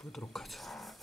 보도록 하죠.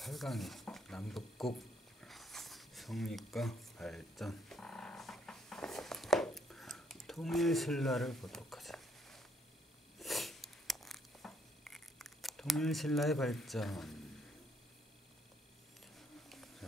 8강의 남북국 성립과 발전 통일신라를 보도록 하자. 통일신라의 발전 자,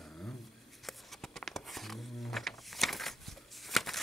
음,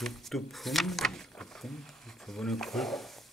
육두품, 육두품 저번에 골,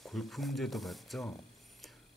골품제도 봤죠?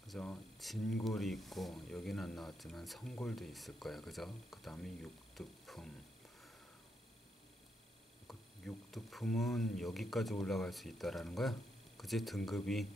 그죠? 진골이 있고 여기는 안 나왔지만 성골도 있을 거야, 그죠? 그 다음에 육두품. 그 육두품은 여기까지 올라갈 수 있다라는 거야. 그지? 등급이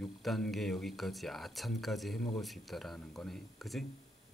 6단계 여기까지 아찬까지 해먹을 수 있다라는 거네, 그지?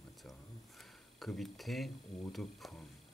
맞죠? 그 밑에 5두품,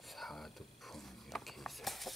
4두품 이렇게 있어요.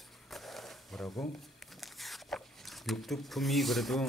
뭐라고? 육두품이 그래도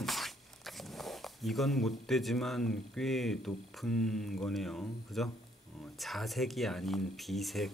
이건 못 되지만 꽤 높은 거네요. 그죠? 어, 자색이 아닌 비색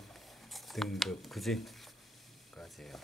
등급, 그지? 까지예요.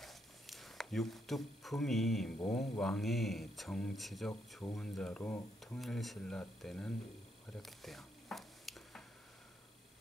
육두품이 뭐 왕의 정치적 좋은 자로 통일신라 때는 활약했대요.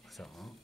그래서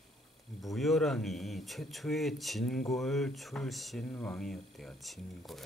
무열왕이 최초의 진골 출신 왕이었대요. 진골.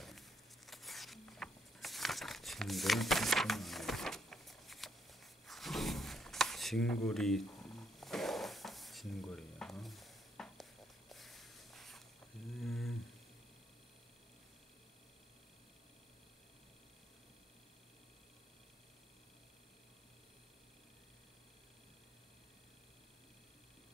진골 출신 왕이었대요. 진골이 진골이야. 음.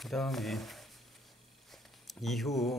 그 다음에 이후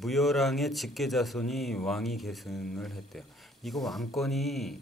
무열왕의 직계자손이 왕위 계승을 했대요. 이거 왕권이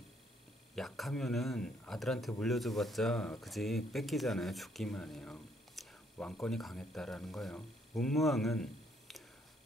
약하면은 아들한테 물려줘봤자 그지 뺏기잖아요. 죽기만 해요. 왕권이 강했다라는 거예요. 문무왕은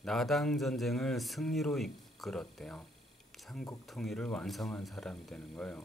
나당 전쟁을 승리로 이끌었대요. 삼국 통일을 완성한 사람이 되는 거예요.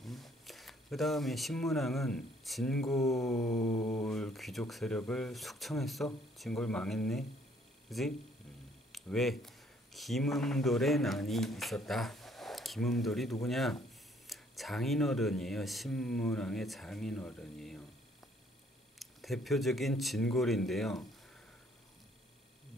그 다음에 신문왕은 진골 귀족 세력을 숙청했어. 진골 망했네. 그지? 왜? 김음돌의 난이 있었다. 김음돌이 누구냐? 장인어른이에요. 신문왕의 장인어른이에요. 대표적인 진골인데요.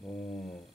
뭐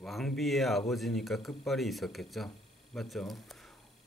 왕비의 아버지니까 끝발이 있었겠죠. 맞죠?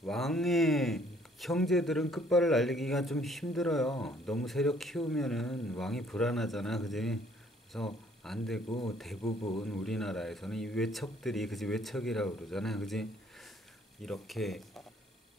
왕의 형제들은 끝발을 날리기가 좀 힘들어요. 너무 세력 키우면은 왕이 불안하잖아. 그지? 그래서 안 되고 대부분 우리나라에서는 이 외척들이 그지 외척이라고 그러잖아요. 그지? 이렇게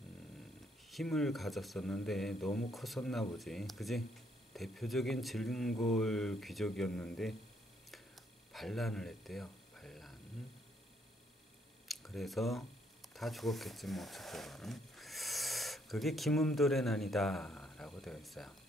음, 힘을 가졌었는데 너무 컸었나 보지. 그지? 대표적인 진골 귀족이었는데 반란을 했대요. 반란. 그래서 다 죽었겠지 뭐 어쨌든. 그게 김음돌의 난이다 라고 되어 있어요.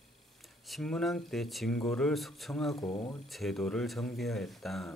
신문왕 때 진고를 숙청하고 제도를 정비하였다.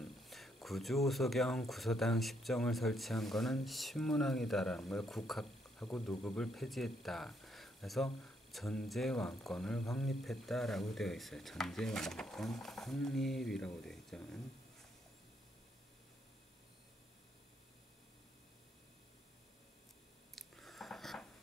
구주호서경 구서당 십정을 설치한 것은 신문왕이다라는 거예요. 국학하고 노급을 폐지했다. 그래서 전제왕권을 확립했다라고 되어 있어요. 전제왕권 확립이라고 되어 있죠.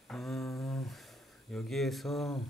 어, 여기에서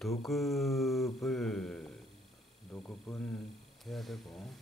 노급을 노급은 해야 되고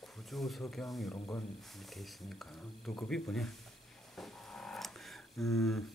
구조 석영 이런 건 이렇게 있으니까 노급이 뭐냐? 음,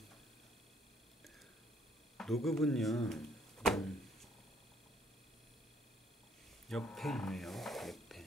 노급은요 음, 옆에 있네요. 옆에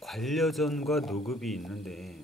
관려전과 노급이 있는데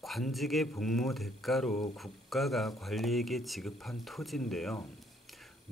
관직의 복무 대가로 국가가 관리에게 지급한 토지인데요.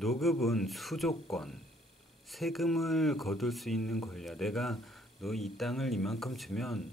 노급은 수조권, 세금을 거둘 수 있는 권리야. 내가 너 이 땅을 이만큼 주면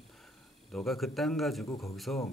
너가 그 땅 가지고 거기서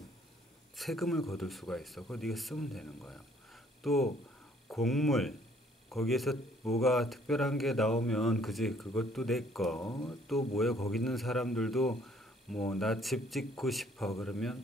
세금을 거둘 수가 있어. 그거 네가 쓰면 되는 거야. 또 곡물, 거기에서 뭐가 특별한 게 나오면 그지 그것도 내 거. 또 뭐야 거기 있는 사람들도 뭐 나 집 짓고 싶어 그러면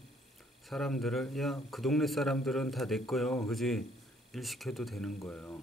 사람들을 야 그 동네 사람들은 다 내 거요 그지 일 시켜도 되는 거예요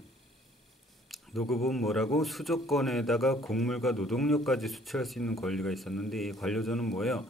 노급은 뭐라고 수조권에다가 곡물과 노동력까지 수취할 수 있는 권리가 있었는데 이 관료조는 뭐예요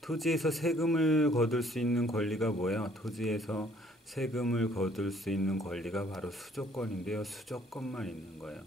토지에서 세금을 거둘 수 있는 권리가 뭐예요 토지에서 세금을 거둘 수 있는 권리가 바로 수조권인데요. 수조권만 있는 거예요.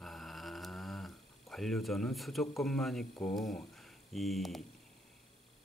아, 관료전은 수조권만 있고 이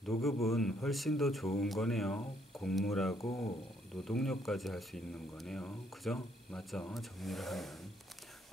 노급은 훨씬 더 좋은 거네요. 공무라고 노동력까지 할 수 있는 거네요. 그죠? 맞죠? 정리를 하면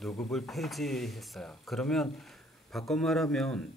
노급을 폐지했어요. 그러면 바꿔 말하면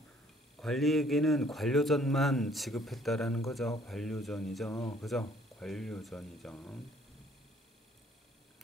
관리에게는 관료전만 지급했다라는 거죠. 관료전이죠. 그죠? 관료전이죠.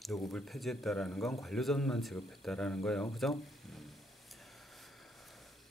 노급을 폐지했다라는 건 관료전만 지급했다라는 거예요. 그죠?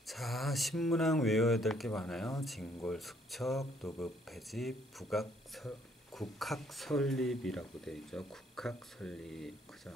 자, 신문항 외워야 될 게 많아요. 징골, 숙척, 노급 폐지, 부각, 서, 국학 설립이라고 돼 있죠. 국학 설립. 그죠?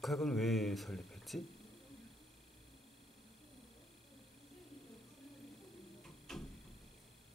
국학은 왜 설립했지?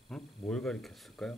어? 뭘 가리켰을까요?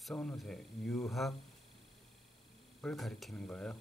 써놓으세요. 유학을 가리키는 거예요.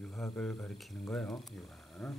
유학을 가리키는 거예요. 유학.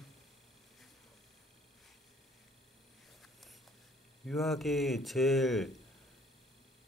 유학이 제일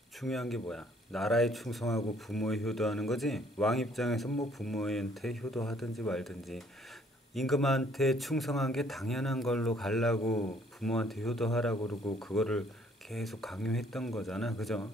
중요한 게 뭐야? 나라에 충성하고 부모에 효도하는 거지. 왕 입장에서 뭐 부모한테 효도하든지 말든지 임금한테 충성한 게 당연한 걸로 갈라고 부모한테 효도하라고 그러고 그거를 계속 강요했던 거잖아. 그죠?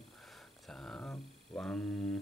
자, 왕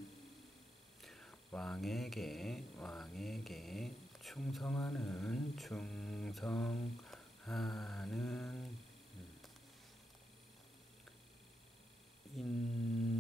왕에게 왕에게 충성하는 충성하는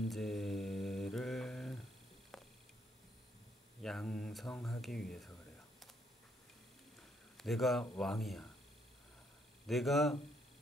인재를 양성하기 위해서 그래요. 내가 왕이야. 내가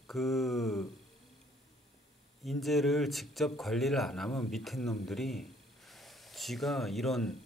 그 인재를 직접 관리를 안 하면 밑에 놈들이 쥐가 이런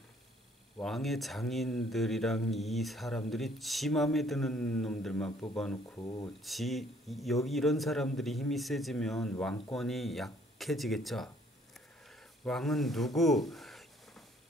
왕의 장인들이랑 이 사람들이 지 맘에 드는 놈들만 뽑아놓고 지 여기 이런 사람들이 힘이 세지면 왕권이 약 해지겠죠. 왕은 누구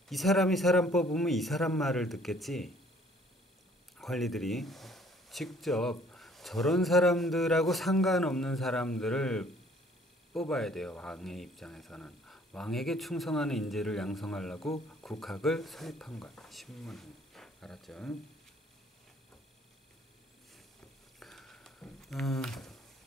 이 사람이 사람 뽑으면 이 사람 말을 듣겠지. 관리들이 직접 저런 사람들하고 상관없는 사람들을 뽑아야 돼요. 왕의 입장에서는. 왕에게 충성하는 인재를 양성하려고 국학을 설립한 거야. 신문. 알았죠? 어,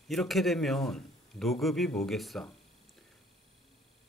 이렇게 되면 노급이 뭐겠어?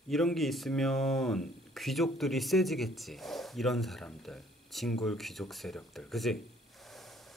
이런 게 있으면 귀족들이 세지겠지. 이런 사람들. 진골 귀족 세력들. 그지?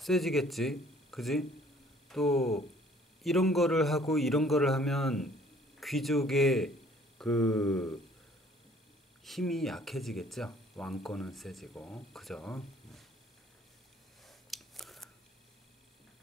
세지겠지. 그지? 또 이런 거를 하고 이런 거를 하면 귀족의 그 힘이 약해지겠죠. 왕권은 세지고 그죠?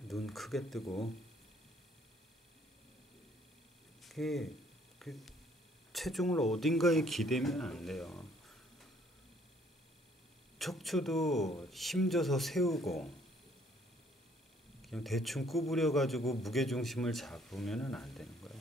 눈 크게 뜨고 그, 그 체중을 어딘가에 기대면 안 돼요. 척추도 힘줘서 세우고 그냥 대충 구부려 가지고 무게 중심을 잡으면은 안 되는 거예요.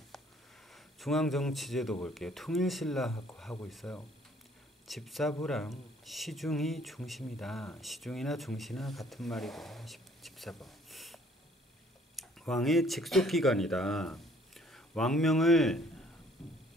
중앙정치제도 볼게요. 통일신라 하고 있어요. 집사부랑 시중이 중심이다. 시중이나 중시나 같은 말이고 집사부. 왕의 직속기관이다. 왕명을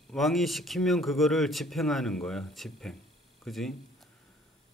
왕이 시키면 그거를 집행하는 거야. 집행. 그지?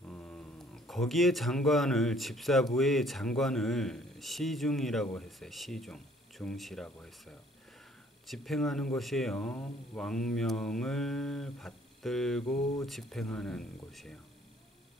어, 거기에 장관을 집사부의 장관을 시중이라고 했어요. 시중. 중시라고 했어요. 집행하는 것이에요. 왕명을 받들고 집행하는 곳이에요.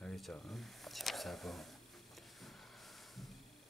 알겠죠? 집사부.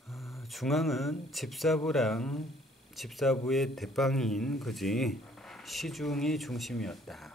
아, 중앙은 집사부랑 집사부의 대빵인 그지 시중이 중심이었다.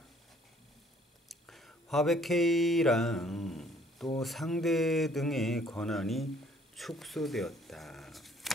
화백회의랑 또 상대 등의 권한이 축소되었다.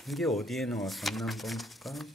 이게 어디에 나왔었나 한번 볼까?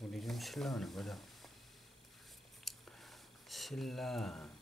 우리 좀 신라하는 거죠. 신라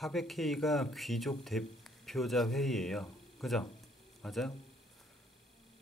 화백회의가 귀족 대표자 회의예요. 그죠? 맞아요?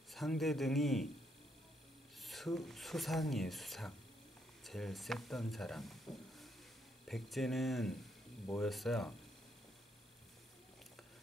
상대 등이 수 수상이에요 수상 제일 셌던 사람 백제는 뭐였어요?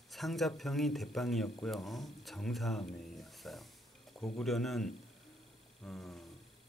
상자평이 대빵이었고요 정사매였어요 고구려는 어,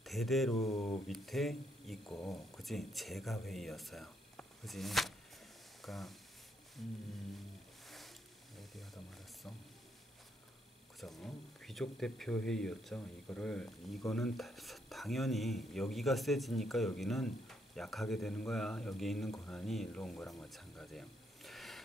대대로 밑에 있고 그지 제가회의였어요 그지 그러니까 음, 어디 하다 말았어. 그죠? 귀족 대표 회의였죠. 이거를 이거는 다, 당연히 여기가 세지니까 여기는 약하게 되는 거야. 여기 있는 권한이 일로 온 거랑 마찬가지예요.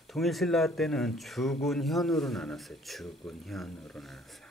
통일신라 때는 주군현으로 나눴어요. 주군현으로 나눴어요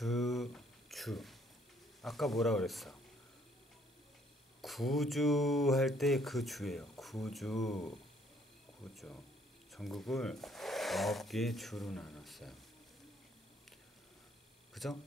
주, 주. 아까 뭐라 그랬어? 구주 할 때 그 주예요. 구주, 구주. 전국을 아홉 개의 주로 나눴어요. 그죠?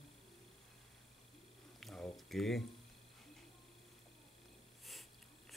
아홉 개의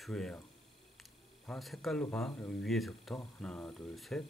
주예요. 봐, 색깔로 봐. 여기 위에서부터 하나, 둘, 셋,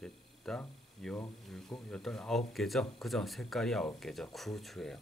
넷, 다, 여, 일곱, 여덟, 아홉 개죠. 그죠? 색깔이 아홉 개죠. 구주예요.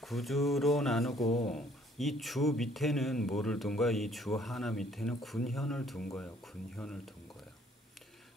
구주로 나누고 이 주 밑에는 뭐를 둔 거야? 이 주 하나 밑에는 군현을 둔 거예요. 군현을 둔 거예요.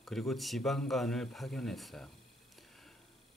그리고 지방간을 파견했어요.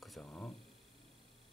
그죠?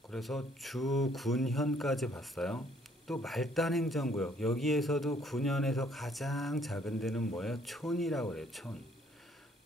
그래서 주 군현까지 봤어요. 또 말단행정구역 여기에서도 군현에서 가장 작은 데는 뭐예요? 촌이라고 그래요. 촌.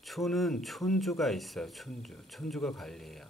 촌은 촌주가 있어요. 촌주. 촌주가 관리해요.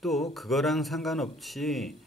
또 그거랑 상관없이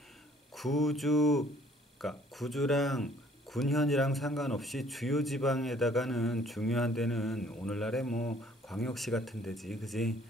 구주 그러니까 구주랑 군현이랑 상관없이 주요 지방에다가는 중요한 데는 오늘날에 뭐 광역시 같은 데지 그지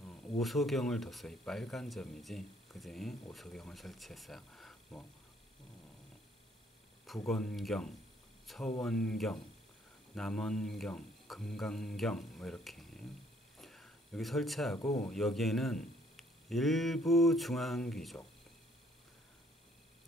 어, 오소경을 뒀어요 빨간 점이지 그지 오소경을 설치했어요 뭐 어, 북원경 서원경 남원경 금강경 뭐 이렇게 여기 설치하고 여기에는 일부 중앙귀족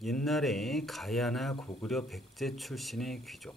옛날에 가야나 고구려 백제 출신의 귀족을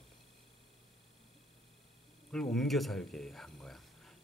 옮겨 살게 한 거야.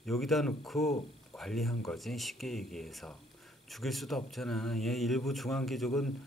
여기다 놓고 관리한 거지 쉽게 얘기해서 죽일 수도 없잖아. 얘 일부 중앙귀족은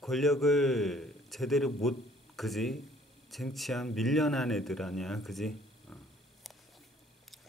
권력을 제대로 못 그지 쟁취한 밀려난 애들 아니야 그지 어.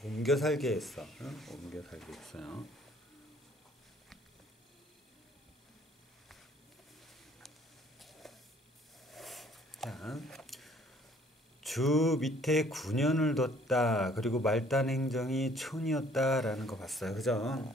옮겨 살게 했어 어? 옮겨 살게 했어요 자, 주 밑에 9년을 뒀다. 그리고 말단 행정이 촌이었다라는 거 봤어요. 그죠?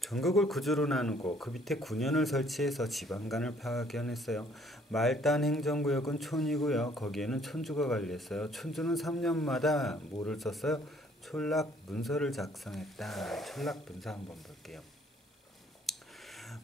전국을 구주로 나누고 그 밑에 9년을 설치해서 지방간을 파견했어요. 말단 행정구역은 촌이고요. 거기에는 촌주가 관리했어요. 촌주는 3년마다 뭐를 썼어요? 촌락 문서를 작성했다. 촌락 문서 한번 볼게요.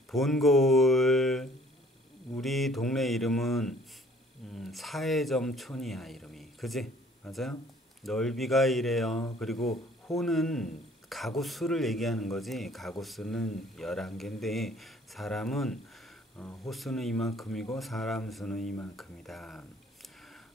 본골 우리 동네 이름은 음, 사해점 촌이야 이름이. 그지? 맞아요? 넓이가 이래요. 그리고 호는 가구 수를 얘기하는 거지. 가구 수는 11개인데 사람은 어, 호수는 이만큼이고 사람 수는 이만큼이다.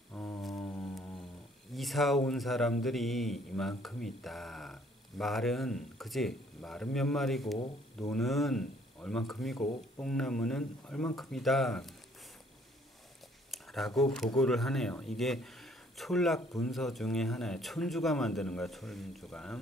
어, 이사 온 사람들이 이만큼 있다 말은 그지 말은 몇 마리고 노는 얼만큼이고 뽕나무는 얼만큼이다 라고 보고를 하네요. 이게 촌락 문서 중에 하나예요. 촌주가 만드는 거야, 촌주가.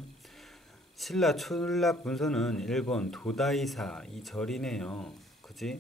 신라 촌락 문서는 일본 도다이사 이 절이네요. 그지?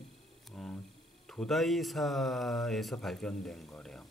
어, 도다이사에서 발견된 거래요.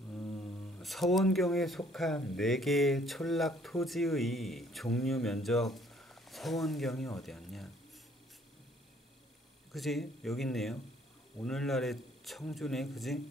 음, 서원경에 속한 네 개의 촌락 토지의 종류 면적 서원경이 어디였냐? 그지? 여기 있네요. 오늘날의 청주네, 그지?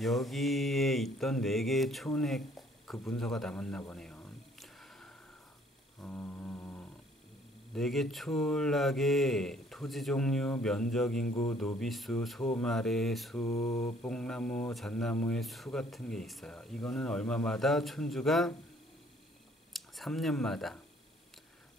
여기에 있던 네 개의 촌의 그 문서가 남았나 보네요. 어, 네개 촌락의 토지 종류, 면적 인구, 노비수, 소말의 수, 뽕나무, 잣나무의 수 같은 게 있어요. 이거는 얼마마다 촌주가 3년마다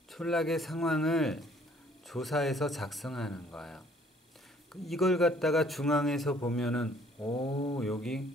촌락의 상황을 조사해서 작성하는 거예요. 이걸 갖다가 중앙에서 보면은 오 여기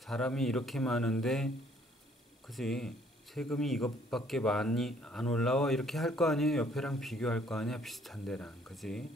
사람이 이렇게 많은데 그지 세금이 이것밖에 많이 안 올라와 이렇게 할 거 아니에요? 옆에랑 비교할 거 아니야? 비슷한 데랑. 그지?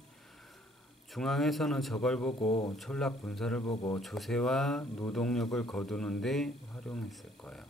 중앙에서는 저걸 보고 촌락 분사를 보고 조세와 노동력을 거두는데 활용했을 거예요.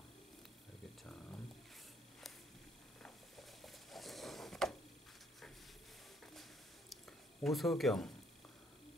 오소경.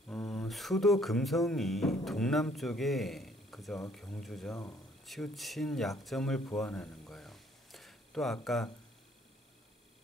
어, 수도 금성이 동남쪽에 그저 경주죠. 치우친 약점을 보완하는. 또 아까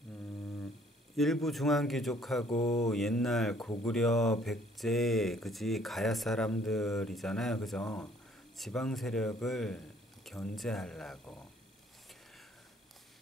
음, 일부 중앙귀족하고 옛날 고구려 백제 그지 가야 사람들이잖아요. 그죠? 지방 세력을 견제하려고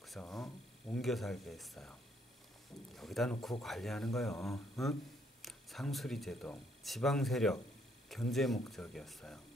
그래서 옮겨 살게 했어요. 여기다 놓고 관리하는 거예요. 응? 상수리 제도 지방 세력 견제 목적이었어요.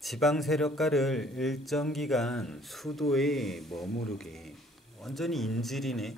지방 세력가를 일정 기간 수도에 머무르게 완전히 인질이네.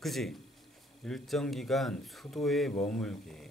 그지? 일정 기간 수도에 머물게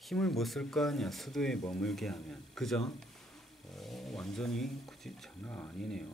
힘을 못 쓸 거 아니야 수도에 머물게 하면 그죠? 오, 완전히 그지 장난 아니네요.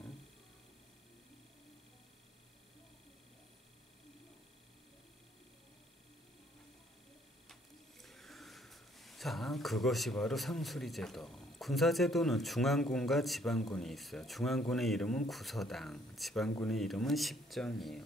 자, 그것이 바로 상수리 제도. 군사 제도는 중앙군과 지방군이 있어요. 중앙군의 이름은 구서당, 지방군의 이름은 십정이에요.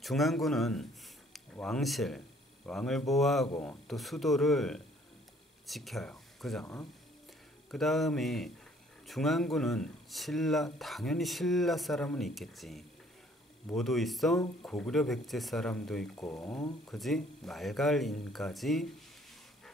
중앙군은 왕실, 왕을 보호하고 또 수도를 지켜요. 그죠? 그 다음에 중앙군은 신라, 당연히 신라 사람은 있겠지. 뭐도 있어? 고구려 백제 사람도 있고, 그지? 말갈인까지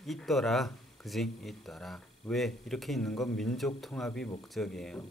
있더라. 그지? 있더라. 왜? 이렇게 있는 건 민족 통합이 목적이에요.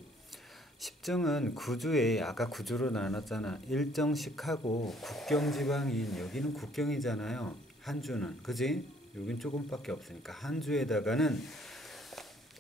십정은 구주에 아까 구주로 나눴잖아. 일정식하고 국경 지방인 여기는 국경이잖아요. 한 주는 그지? 여긴 조금밖에 없으니까 한 주에다가는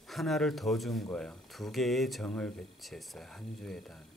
하나를 더 준 거예요. 두 개의 정을 배치했어요. 한 주에다가는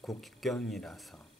국경이라서.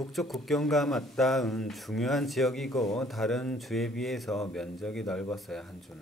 북쪽 국경과 맞닿은 중요한 지역이고 다른 주에 비해서 면적이 넓었어요. 한주는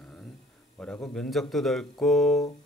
뭐라고 면적도 넓고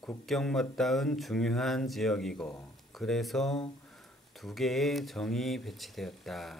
국경 맞닿은 중요한 지역이고 그래서 두 개의 정이 배치되었다.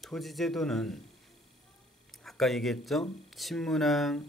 토지 제도는 아까 얘기했죠. 신문왕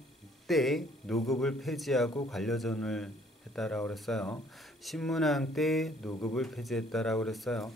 때 노급을 폐지하고 관료전을 했다라고 그랬어요. 신문왕 때 노급을 폐지했다라고 그랬어요.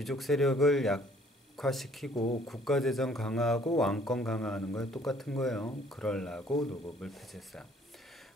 귀족 세력을 약화시키고 국가 재정 강화하고 왕권 강화하는 거에 똑같은 거예요. 그럴라고 노급을 폐지했어요.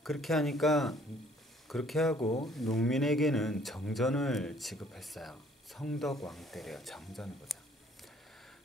그렇게 하니까 그렇게 하고 농민에게는 정전을 지급했어요. 성덕 왕 때래요. 정전을 보자.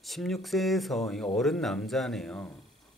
16세에서 어른 남자네요.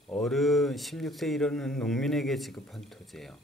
어른 16세 이르는 농민에게 지급한 토지예요.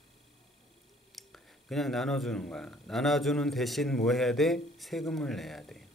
그냥 나눠주는 거야. 나눠주는 대신 뭐 해야 돼? 세금을 내야 돼.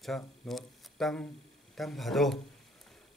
자, 너 땅, 땅 받아.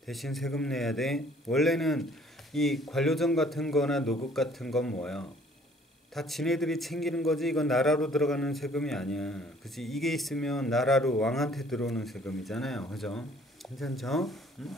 대신 세금 내야 돼. 원래는 이 관료정 같은 거나 노급 같은 건 뭐야? 다 지네들이 챙기는 거지 이건 나라로 들어가는 세금이 아니야. 그치? 이게 있으면 나라로 왕한테 들어오는 세금이잖아요. 그죠? 괜찮죠? 응?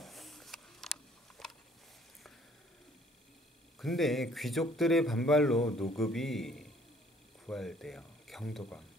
근데 귀족들의 반발로 노급이 부활돼요. 경도관.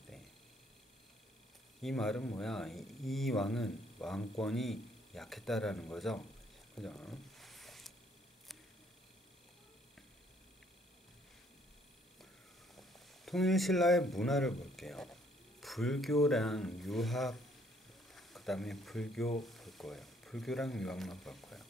이 말은 뭐야? 이, 이 왕은 왕권이 약했다라는 거죠. 그죠? 통일신라의 문화를 볼게요. 불교랑 유학, 그 다음에 불교 볼 거예요. 불교랑 유학만 볼 거예요.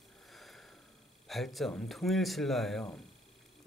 발전, 통일신라예요.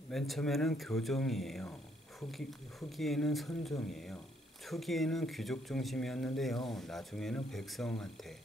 맨 처음에는 교종이에요. 후기, 후기에는 선종이에요. 초기에는 귀족 중심이었는데요. 나중에는 백성한테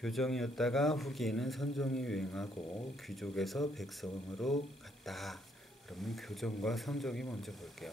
교정이었다가 후기에는 선종이 유행하고 귀족에서 백성으로 갔다. 그러면 교정과 선종이 먼저 볼게요.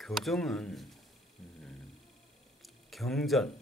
교정은 음, 경전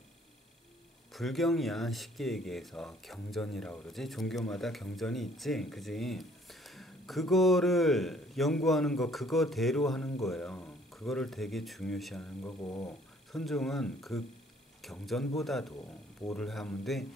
불경이야 쉽게 얘기해서 경전이라고 그러지 종교마다 경전이 있지 그지 그거를 연구하는 거 그거대로 하는 거예요 그거를 되게 중요시하는 거고 선종은 그 경전보다도 뭐를 돼?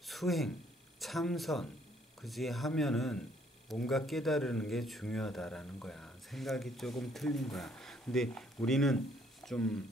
수행, 참선, 그지 하면은 뭔가 깨달으는 게 중요하다라는 거야. 생각이 조금 틀린 거야. 근데 우리는 좀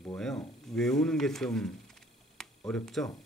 뭐예요? 외우는 게 좀 어렵죠?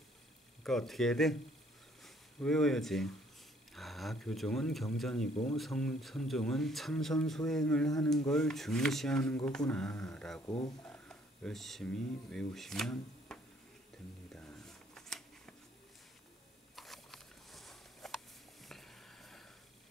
그러니까 어떻게 해야 돼? 외워야지. 아, 교종은 경전이고 성, 선종은 참선 수행을 하는 걸 중요시하는 거구나 라고 열심히 외우시면 됩니다.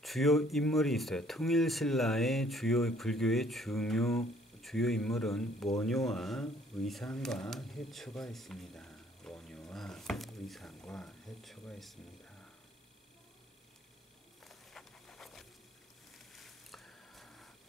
주요 인물이 있어요. 통일신라의 주요 불교의 중요 주요 인물은 원효와 의상과 해초가 있습니다. 원효와 의상과 해초가 있습니다.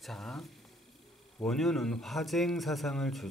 자, 원효는 화쟁 사상을 주,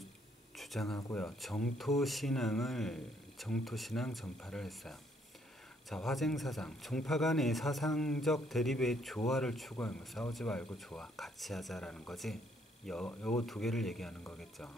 주장하고요. 정토 신앙을 정토 신앙 전파를 했어요. 자, 화쟁 사상. 종파 간의 사상적 대립의 조화를 추구하는 거. 싸우지 말고 조화, 같이 하자라는 거지. 요, 요두 개를 얘기하는 거겠죠.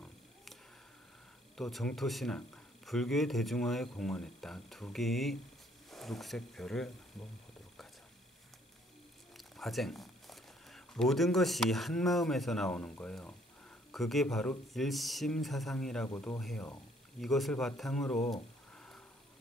또 정토 신앙. 불교의 대중화에 공헌했다. 두 개의 녹색표를 한번 보도록 하죠. 화쟁. 모든 것이 한 마음에서 나오는 거예요. 그게 바로 일심사상이라고도 해요. 이것을 바탕으로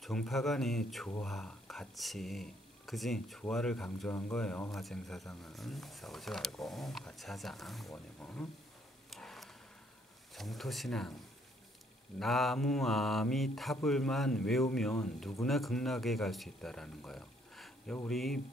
종파 간의 조화, 같이, 그지? 조화를 강조한 거예요. 화쟁사상은. 싸우지 말고 같이 하자. 원이고. 정토신앙. 나무아미 탑을만 외우면 누구나 극락에 갈 수 있다라는 거예요. 우리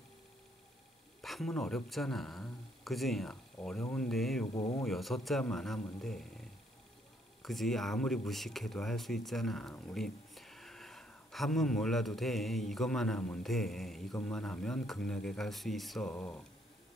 판문 어렵잖아. 그지? 어려운데 요거 여섯 자만 하면 돼. 그지? 아무리 무식해도 할 수 있잖아. 우리 한문 몰라도 돼. 이것만 하면 돼. 이것만 하면 극락에 갈 수 있어.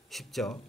쉽죠?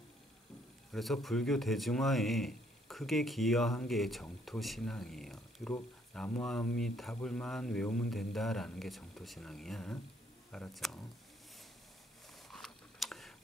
그래서 불교 대중화에 크게 기여한 게 정토 신앙이에요. 주로 나무아미 타불만 외우면 된다라는 게 정토 신앙이야. 알았죠?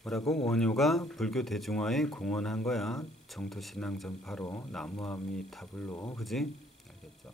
뭐라고 원효가 불교 대중화에 공헌한 거야. 정토 신앙 전파로 나무아미타불로 그지? 알겠죠?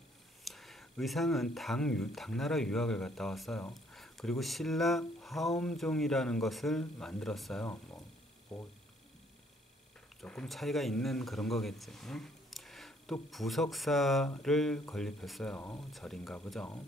의상은 당 유, 당나라 유학을 갔다 왔어요. 그리고 신라 화엄종이라는 것을 만들었어요. 뭐, 뭐 조금 차이가 있는 그런 거겠지. 또 부석사를 건립했어요. 절인가 보죠.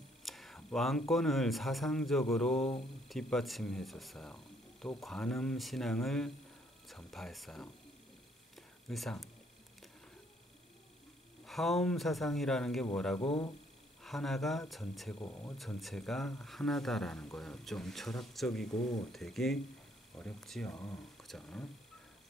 왕권을 사상적으로 뒷받침해 줬어요. 또 관음 신앙을 전파했어요. 의상 화엄 사상이라는 게 뭐라고? 하나가 전체고 전체가 하나다라는 거예요. 좀 철학적이고 되게 어렵지요. 그죠?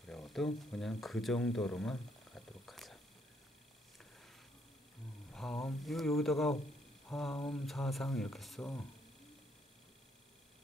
어려워도 그냥 그 정도로만 가도록 하자. 화엄 이거 여기다가 화엄 사상 이렇게 써.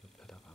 옆에다가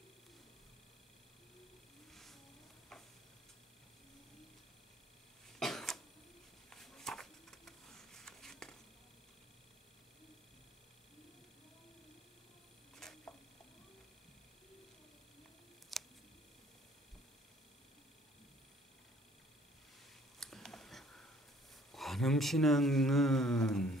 관음신앙은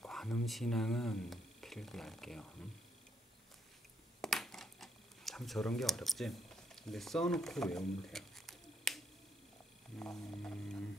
관음신앙은 필기할게요. 참 저런 게 어렵지. 근데 써놓고 외우면 돼요. 음,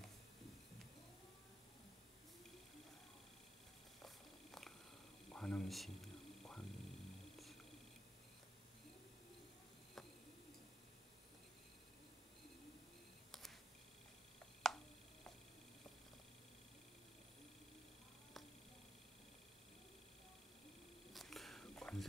관음신 관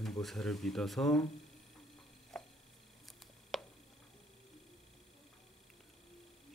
관세음보살을 믿어서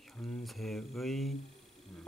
현세의 음,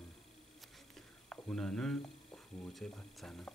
고난을 구제받자는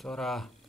써라.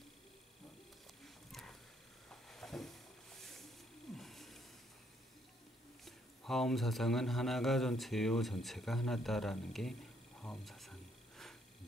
화엄 사상은 하나가 전체요 전체가 하나다라는 게 화엄 사상이에요.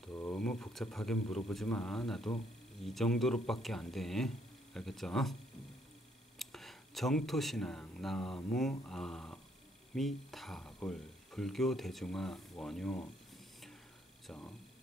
너무 복잡하게 물어보지 마. 나도 이 정도로밖에 안 돼. 알겠죠? 정토신앙 나무 아미타불 불교 대중화 원효 저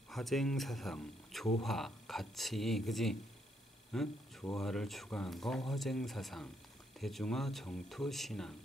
화쟁 사상 조화 같이 그지 응? 조화를 추구한 거 화쟁 사상 대중화 정토 신앙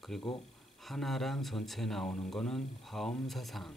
그리고 하나랑 전체 나오는 거는 화엄 사상.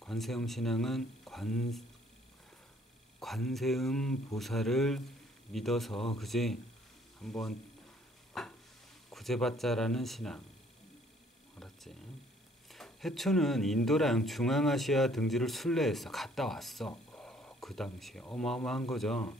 관세음 신앙은 관 관세음 보살을 믿어서 그지? 한번 구제받자라는 신앙. 알았지? 해초는 인도랑 중앙아시아 등지를 순례했어 갔다 왔어. 그 당시에. 어마어마한 거죠.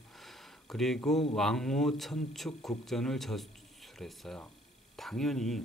그리고 왕후 천축 국전을 저술했어요. 당연히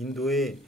인도의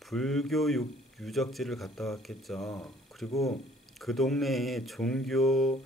불교 유, 유적지를 갔다 왔겠죠 그리고 그 동네에 종교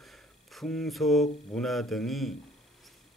풍속 문화 등이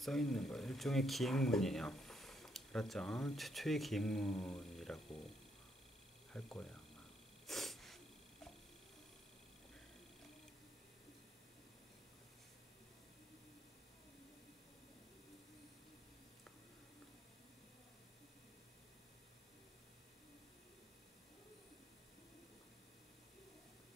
써 있는 거예요 일종의 기행문이에요 알았죠? 최초의 기행문이라고 할 거예요.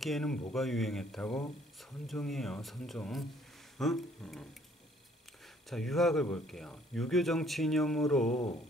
후기에는 뭐가 유행했다고? 선종이에요, 선종. 응? 응. 자, 유학을 볼게요. 유교 정치 이념으로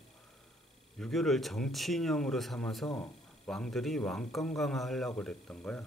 유교를 정치 이념으로 삼아서 왕들이 왕권 강화하려고 그랬던 거야.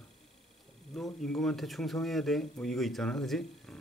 너 임금한테 충성해야 돼. 뭐 이거 있잖아, 그지? 어.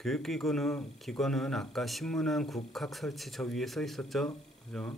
교육기관은 기관은 아까 신문안 국학 설치 저 위에 써 있었죠, 그죠?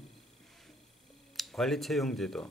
관리 채용제도.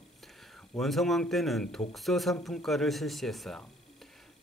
원성왕 때는 독서 상품가를 실시했어요.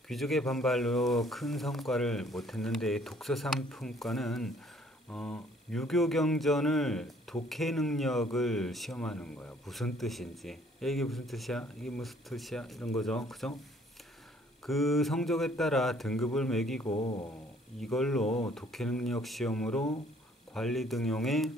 귀족의 반발로 큰 성과를 못했는데 독서 상품과는 어, 유교 경전을 독해 능력을 시험하는 거예요. 무슨 뜻인지. 야, 이게 무슨 뜻이야? 이게 무슨 뜻이야? 이런 거죠. 그죠? 그 성적에 따라 등급을 매기고 이걸로 독해 능력 시험으로 관리 등용에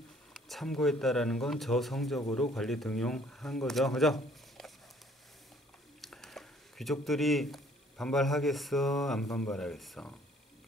참고했다라는 건 저 성적으로 관리 등용한 거죠. 그죠? 귀족들이 반발하겠어? 안 반발하겠어?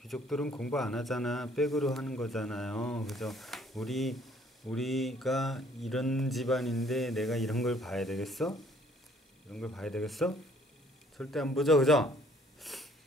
귀족들은 공부 안 하잖아. 백으로 하는 거잖아요. 그죠? 우리 우리가 이런 집안인데 내가 이런 걸 봐야 되겠어? 이런 걸 봐야 되겠어? 절대 안 보죠. 그죠?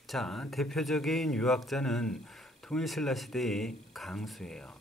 자, 대표적인 유학자는 통일신라 시대의 강수예요.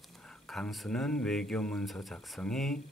강수는 외교 문서 작성에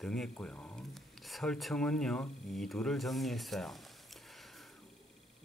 등했고요. 설청은요, 이두를 정리했어요.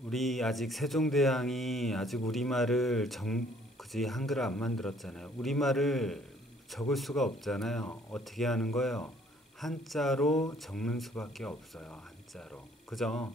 우리 아직 세종대왕이 아직 우리말을 정 그지 한글을 안 만들었잖아요. 우리말을 적을 수가 없잖아요. 어떻게 하는 거예요? 한자로 적는 수밖에 없어요. 한자로. 그죠?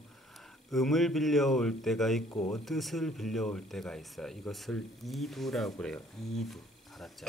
음을 빌려올 때가 있고 뜻을 빌려올 때가 있어요. 이것을 이두라고 그래요. 이두. 알았죠?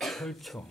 혈총,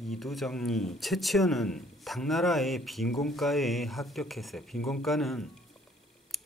이두정리, 최치현은 당나라의 빈곤과에 합격했어요. 빈곤과는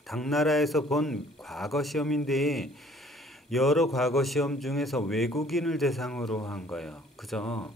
당나라에서 본 과거 시험인데 여러 과거 시험 중에서 외국인을 대상으로 한 거예요. 그죠?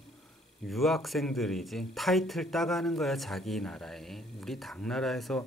유학생들이지. 타이틀 따가는 거야 자기 나라에. 우리 당나라에서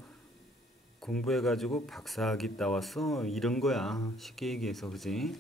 공부해가지고 박사학위 따왔어. 이런 거야. 쉽게 얘기해서 그지?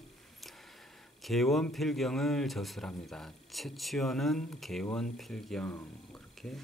개원필경을 저술합니다. 최치원은 개원필경. 그렇게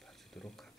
봐주도록 합시다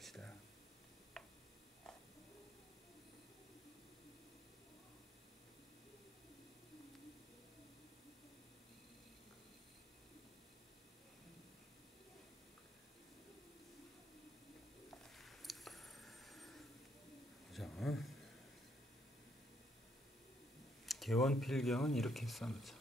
개원 필경은 이렇게 써놓자.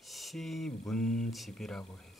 시문집이라고 했어요.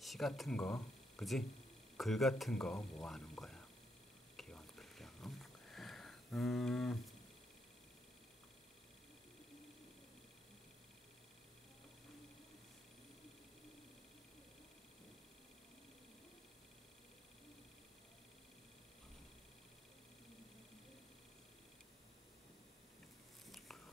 시 같은 거, 그지? 글 같은 거 모아놓은 거야. 개원 필경. 음,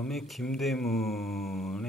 다음에 김대문의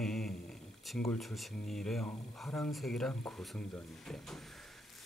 진골 출신이래요. 화랑색이랑 고승전인데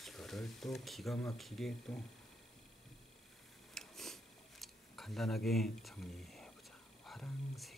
이거를 또 기가 막히게 또 간단하게 정리해 보자. 화랑색이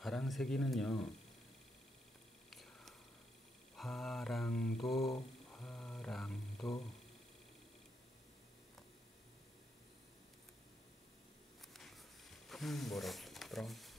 화랑색이는요. 화랑도 화랑도 품 뭐라고 썼더라?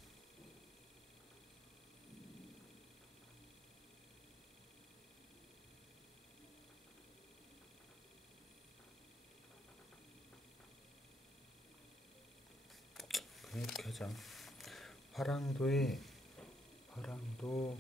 화랑도의 화랑도의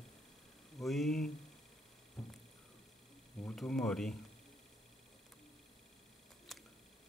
우두머리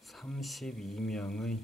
32명의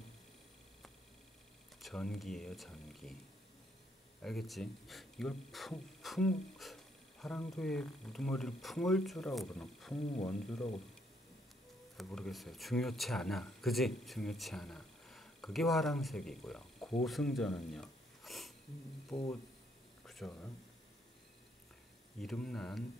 전기예요, 전기. 알겠지? 이걸 풍, 풍, 화랑도의 우두머리를 풍월주라고 그러나 풍원주라고 잘 모르겠어요. 중요치 않아. 그지? 중요치 않아. 그게 화랑색이고요. 고승전은요. 뭐 그죠? 이름난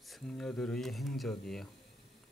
승려들의 행적이에요.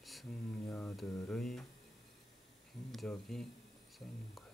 승려들의 행적이 써 있는 거야.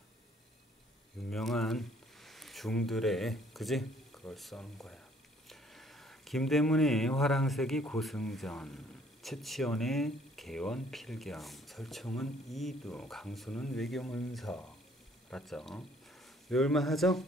유명한 중들의 그지? 그걸 써는 거야. 김대문의 화랑색이 고승전, 최치원의 개원 필경, 설총은 이두, 강수는 외교문서. 알았죠? 외울만 하죠?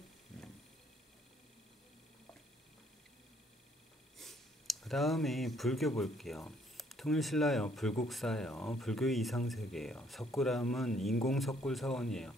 그 다음에 불교 볼게요. 통일신라요, 불국사요, 불교의 이상세계예요. 석굴암은 인공석굴 사원이에요.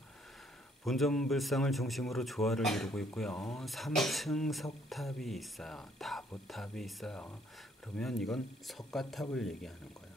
본전불상을 중심으로 조화를 이루고 있고요. 3층 석탑이 있어요. 다보탑이 있어요. 그러면 이건 석가탑을 얘기하는 거예요.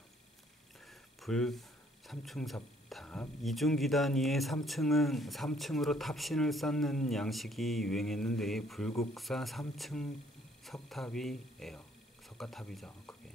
불 3층 석탑. 이중기단 위에 3층은 3층으로 탑신을 쌓는 양식이 유행했는데 불국사 3층 석탑이에요. 석가탑이죠. 그게.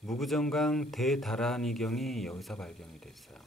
무구정강 대다란이경이 여기서 발견이 됐어요.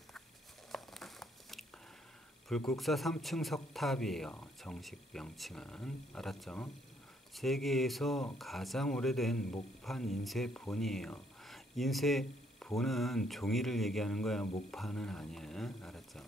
불국사 3층 석탑이에요. 정식 명칭은 알았죠? 세계에서 가장 오래된 목판 인쇄 본이에요. 인쇄 본은 종이를 얘기하는 거야. 목판은 아니야. 알았죠?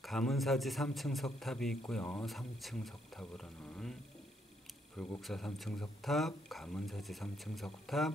가문사지 3층 석탑이 있고요. 3층 석탑으로는 불국사 3층 석탑, 가문사지 3층 석탑,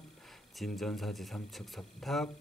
진전사지 3층 석탑,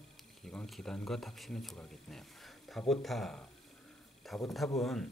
이건 기단과 탑신의 조각이네요. 다보탑, 다보탑은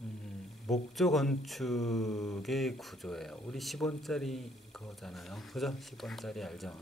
음, 목조 건축의 구조예요. 우리 10원짜리 거잖아요. 그죠? 10원짜리 알죠?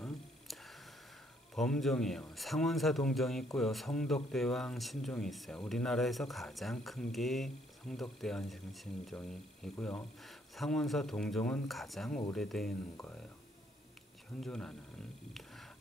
범종이에요. 상원사 동정이 있고요. 성덕대왕 신종이 있어요. 우리나라에서 가장 큰 게 성덕대왕 신종이고요. 상원사 동정은 가장 오래된 거예요. 현존하는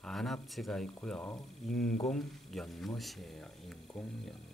안압지가 있고요. 인공 연못이에요. 인공 연못.